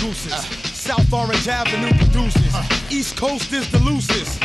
gooses. South Orange Avenue produces. East Coast is the loosest.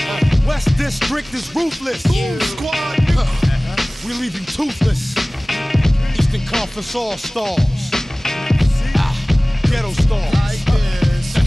West District is ruthless. Squad, we leave you toothless. Eastern Conference All Stars. Ah, ghetto stars.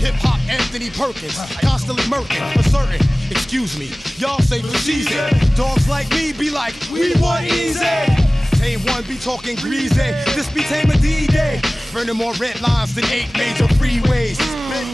Hip hop Anthony Perkins, constantly murking for certain. Excuse me, y'all say for cheesy. Dogs like me be like, we want easy. Tame one be talking greasy. This be tame a D-Day. Burning more red lines than eight major freeways.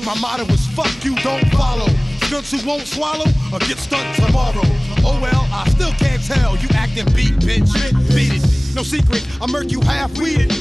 My motto is fuck you, don't follow. Stunts who won't swallow or get stuck tomorrow. Oh well, I still can't tell. You acting beat, bitch. Beat it. No secret, I murk you half weeded.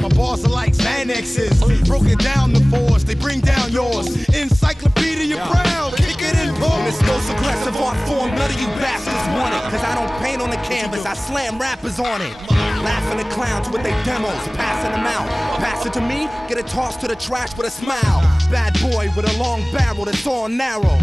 My bars are like Xanaxes. Broken down the fours, they bring down yours. Encyclopedia you proud, kick it in pause. it's most aggressive art form, none of you bastards canvas, I slam rappers on it. Laughing at clowns with their demos, passing them out. Pass it to me, get it tossed to the trash with a smile. Bad boy with a long barrel that's all narrow.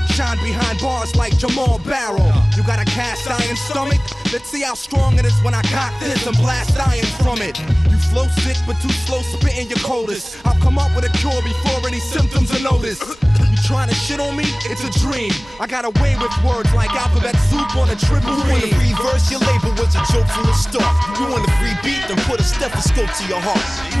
Shine behind bars like Jamal Barrow. You got a cast iron stomach? Let's see how strong it is when I cock this and blast iron from it. You flow sick but too slow spitting your coldest. I'll come up with a cure before any symptoms are noticed. You trying to shit on me? It's a dream. I got away with words like alphabet soup on a triple You want a ream. free verse, your label was a joke from the start. You want a free beat, then put a stethoscope to your heart. You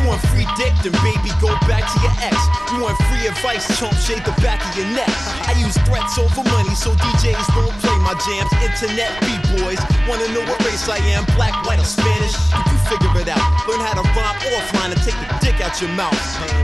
want free dick, then baby, go back to your ex. You want free advice, chump, shake the back of your neck. I use threats over money, so DJs don't play my jams. Internet B-boys wanna know what race I am, black, white, or Spanish? You can figure it out. Learn how to rhyme offline and take the dick out your mouth.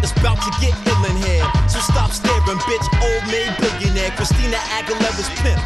It's about to get ill in here, so stop staring, bitch. Old maid billionaire, Christina Aguilera's pimp.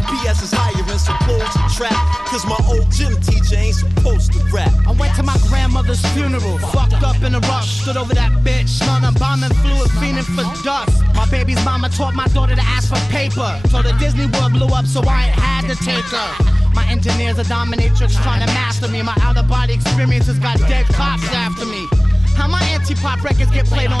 Is hiring, so close the trap. Cause my old gym teacher ain't supposed to rap. I went to my grandmother's funeral, fucked up in a rush, stood over that bitch, smelling bombing fluid, fiending for dust. My baby's mama taught my daughter to ask for paper, so the Disney World blew up, so I ain't had to take her. My engineers are dominatrix trying to master me. My out of body experiences got dead cops after me. How my anti-pop records get played on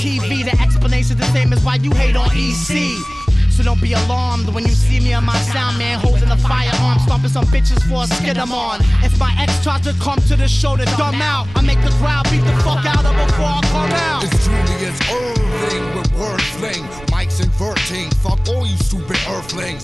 TV? The explanation's the same as why you hate on EC. So don't be alarmed when you see me on my sound man holding a firearm, stomping some bitches for a skid I'm on. If my ex tries to come to the show to dumb out, I make the crowd beat the fuck out of before I come out. It's Julius Erving with word fling. Mike's inverting. Fuck all you stupid earthlings.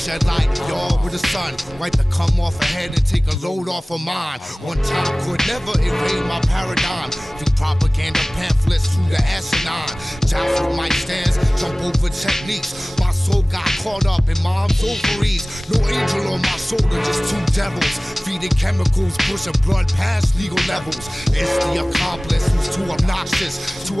Shed light, y'all with the sun. Wipe the cum off a head and take a load off of mine. One time could never invade my paradigm. Feed propaganda pamphlets through the asinine. Joust with mic stands, jump over techniques. My soul got caught up in mom's ovaries. No angel on my shoulder, just two devils. Feeding chemicals, pushing blood past legal levels. It's the accomplice who's too obnoxious, too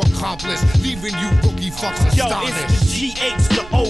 accomplice, leaving you rookie fucks astonished. Yo, it's the GH, the O,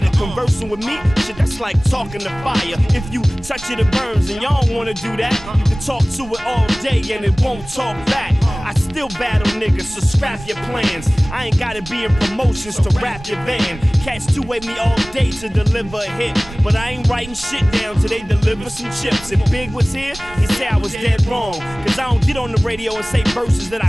writer. Conversing with me, shit, that's like talking to fire. If you touch it, it burns, and y'all wanna do that. You can talk to it all day, and it won't talk back. I still battle niggas, so scrap your plans. I ain't gotta be in promotions to rap your van. Cats two way me all day to deliver a hit. But I ain't writing shit down till they deliver some chips. If Big was here, he'd say I was dead wrong. Cause I don't get on the radio and say verses that I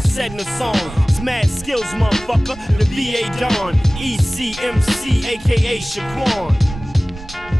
said in the song mad skills, motherfucker. The VA Don, ECMC, aka Shaquan.